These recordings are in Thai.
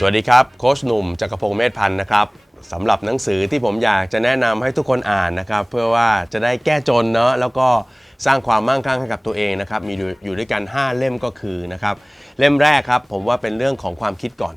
สวัสดีครับ โค้ชหนุ่มจักรพงศ์เมธพันธ์นะครับสำหรับหนังสือที่ผมอยากจะแนะนำให้ทุกคนอ่านนะครับ เพื่อว่าจะได้แก้จนเนาะแล้วก็สร้างความมั่งคั่งให้กับตัวเองนะครับ มีอยู่ด้วยกัน 5 เล่มก็คือนะครับ เล่มแรกครับ ผมว่าเป็นเรื่องของความคิดก่อน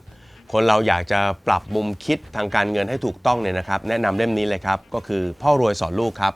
คนเราอยากจะปรับมุมคิดทางการเงินให้ถูกต้องเนี่ยนะครับ แนะนำเล่มนี้เลยครับก็คือพ่อรวยสอนลูกครับ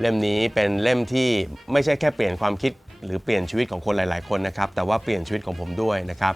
เล่มนี้เป็นเล่มที่ไม่ใช่แค่เปลี่ยนความคิด หรือเปลี่ยนชีวิตของคนหลาย ๆ คนนะครับ แต่ว่าเปลี่ยนชีวิตของผมด้วยนะครับ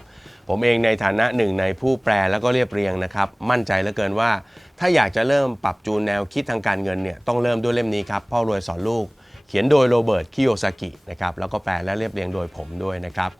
ผมเองในฐานะหนึ่งในผู้แปลแล้วก็เรียบเรียงนะครับ มั่นใจเหลือเกินว่า ถ้าอยากจะเริ่มปรับจูนแนวคิดทางการเงินเนี่ยต้องเริ่มด้วยเล่มนี้ครับพ่อรวยสอนลูก เขียนโดยโรเบิร์ตคิโยซากินะครับแล้วก็แปลและเรียบเรียงโดยผมด้วยนะครับ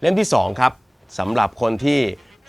เล่มที่2ครับสำหรับคนที่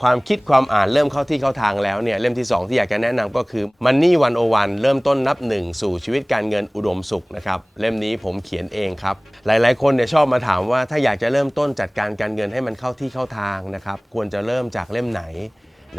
ความคิดความอ่านเริ่มเข้าที่เข้าทางแล้วเนี่ยเล่มที่ 2 ที่อยากจะแนะนำก็คือ Money 101 เริ่มต้นนับหนึ่งสู่ชีวิตการเงินอุดมสุขนะครับเล่มนี้ผมเขียนเองครับ หลายๆ คนเนี่ยชอบมาถามว่าถ้าอยากจะเริ่มต้นจัดการการเงินให้มันเข้าที่เข้าทางนะครับควรจะเริ่มจากเล่มไหน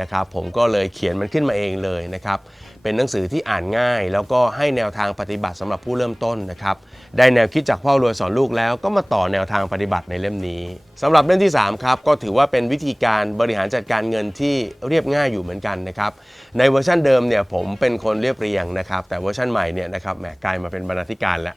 นะครับผมก็เลยเขียนมันขึ้นมาเองเลยนะครับเป็นหนังสือที่อ่านง่าย แล้วก็ให้แนวทางปฏิบัติสำหรับผู้เริ่มต้นนะครับได้แนวคิดจากพ่อรวยสอนลูกแล้วก็มาต่อแนวทางปฏิบัติในเล่มนี้สำหรับเล่มที่ 3 ครับ ก็ถือว่าเป็นวิธีการบริหารจัดการเงินที่เรียบง่ายอยู่เหมือนกันนะครับ ในเวอร์ชันเดิมเนี่ยผมเป็นคนเรียบเรียงนะครับ แต่เวอร์ชันใหม่เนี่ยนะครับแหมกลายมาเป็นบรรณาธิการแล้ว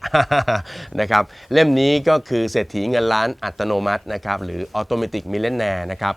นะครับ เล่มนี้ก็คือเศรษฐีเงินล้านอัตโนมัตินะครับหรือ Automatic Millionaire นะครับ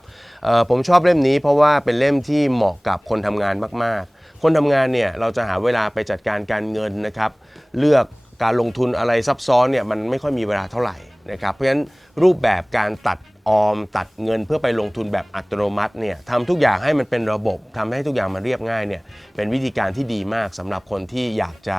ผมชอบเล่มนี้เพราะว่าเป็นเล่มที่เหมาะกับคนทำงานมาก ๆ คนทำงานเนี่ยเราจะหาเวลาไปจัดการการเงินนะครับเลือกการลงทุนอะไรซับซ้อนเนี่ยมันไม่ค่อยมีเวลาเท่าไหร่ นะครับ เพราะฉะนั้นรูปแบบการตัดออมตัดเงินเพื่อไปลงทุนแบบอัตโนมัติเนี่ยทำทุกอย่างให้มันเป็นระบบทำให้ทุกอย่างมันเรียบง่ายเนี่ยเป็นวิธีการที่ดีมากสำหรับคนที่อยากจะ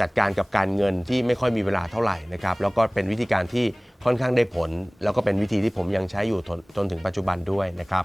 จัดการกับการเงินที่ไม่ค่อยมีเวลาเท่าไหร่นะครับแล้วก็เป็นวิธีการที่ค่อนข้างได้ผล แล้วก็เป็นวิธีที่ผมยังใช้อยู่จนถึงปัจจุบันด้วยนะครับ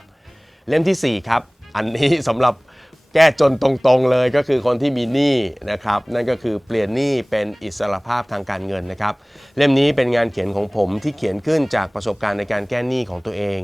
เล่มทีสี่4 ครับ อันนี้สำหรับ แก้จนตรงๆเลยก็คือคนที่มีหนี้นะครับ นั่นก็คือเปลี่ยนหนี้เป็นอิสรภาพทางการเงินนะครับ เล่มนี้เป็นงานเขียนของผมที่เขียนขึ้นจากประสบการณ์ในการแก้หนี้ของตัวเอง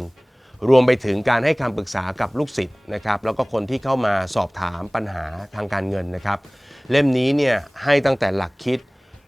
รวมไปถึงการให้คำปรึกษากับลูกศิษย์นะครับ แล้วก็คนที่เข้ามาสอบถามปัญหาทางการเงินนะครับ เล่มนี้เนี่ยให้ตั้งแต่หลักคิด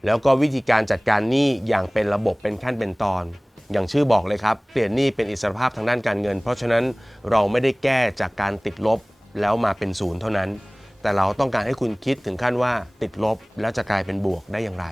แล้วก็วิธีการจัดการหนี้อย่างเป็นระบบเป็นขั้นเป็นตอนอย่างชื่อบอกเลยครับ เปลี่ยนหนี้เป็นอิสรภาพทางด้านการเงิน เพราะฉะนั้นเราไม่ได้แก้จากการติดลบ แล้วมาเป็นศูนย์เท่านั้น แต่เราต้องการให้คุณคิดถึงขั้นว่าติดลบแล้วจะกลายเป็นบวกได้อย่างไร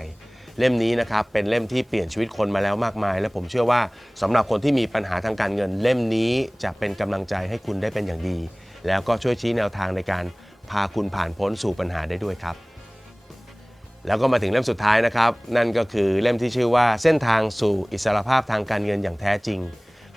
เล่มนี้นะครับเป็นเล่มที่เปลี่ยนชีวิตคนมาแล้วมากมาย และผมเชื่อว่าสำหรับคนที่มีปัญหาทางการเงิน เล่มนี้จะเป็นกำลังใจให้คุณได้เป็นอย่างดี แล้วก็ช่วยชี้แนวทางในการพาคุณผ่านพ้นสู่ปัญหาได้ด้วยครับแล้วก็มาถึงเล่มสุดท้ายนะครับ นั่นก็คือเล่มที่ชื่อว่าเส้นทางสู่อิสรภาพทางการเงินอย่างแท้จริง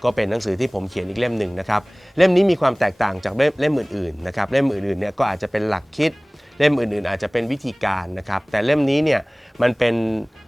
ก็เป็นหนังสือที่ผมเขียนอีกเล่มหนึ่งนะครับเล่มนี้มีความแตกต่างจากเล่มอื่นๆนะครับเล่มอื่นๆเนี่ยก็อาจจะเป็นหลักคิดเล่มอื่นๆ อาจจะเป็นวิธีการนะครับ แต่เล่มนี้เนี่ยมันเป็น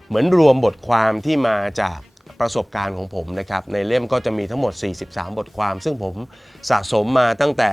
เหมือนรวมบทความที่มาจากประสบการณ์ของผมนะครับในเล่มก็จะมีทั้งหมด 43 บทความ ซึ่งผมสะสมมาตั้งแต่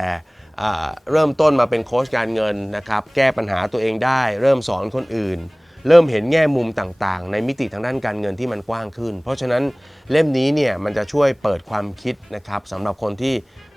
เริ่มต้นมาเป็นโค้ชการเงินนะครับแก้ปัญหาตัวเองได้ เริ่มสอนคนอื่น เริ่มเห็นแง่มุมต่างๆ ในมิติทางด้านการเงินที่มันกว้างขึ้น เพราะฉะนั้นเล่มนี้เนี่ยมันจะช่วยเปิดความคิดนะครับสำหรับคนที่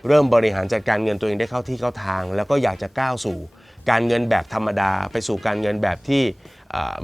เริ่มบริหารจัดการเงินตัวเองได้เข้าที่เข้าทาง แล้วก็อยากจะก้าวสู่การเงินแบบธรรมดา ไปสู่การเงินแบบที่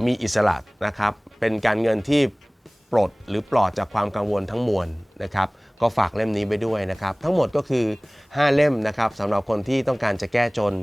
มีอิสระนะครับเป็นการเงินที่ปลดหรือปลอดจากความกังวลทั้งมวลนะครับ ก็ฝากเล่มนี้ไปด้วยนะครับ ทั้งหมดก็คือ 5 เล่มนะครับสำหรับคนที่ต้องการจะแก้จน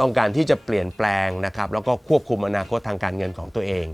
ต้องการที่จะเปลี่ยนแปลงนะครับแล้วก็ควบคุมอนาคตทางการเงินของตัวเอง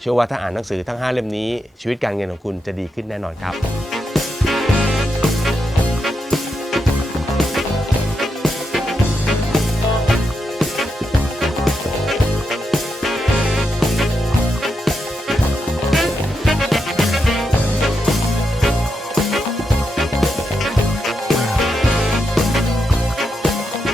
เชื่อว่าถ้าอ่านหนังสือทั้ง 5 เล่มนี้ชีวิตการเงินของคุณจะดีขึ้นแน่นอนครับ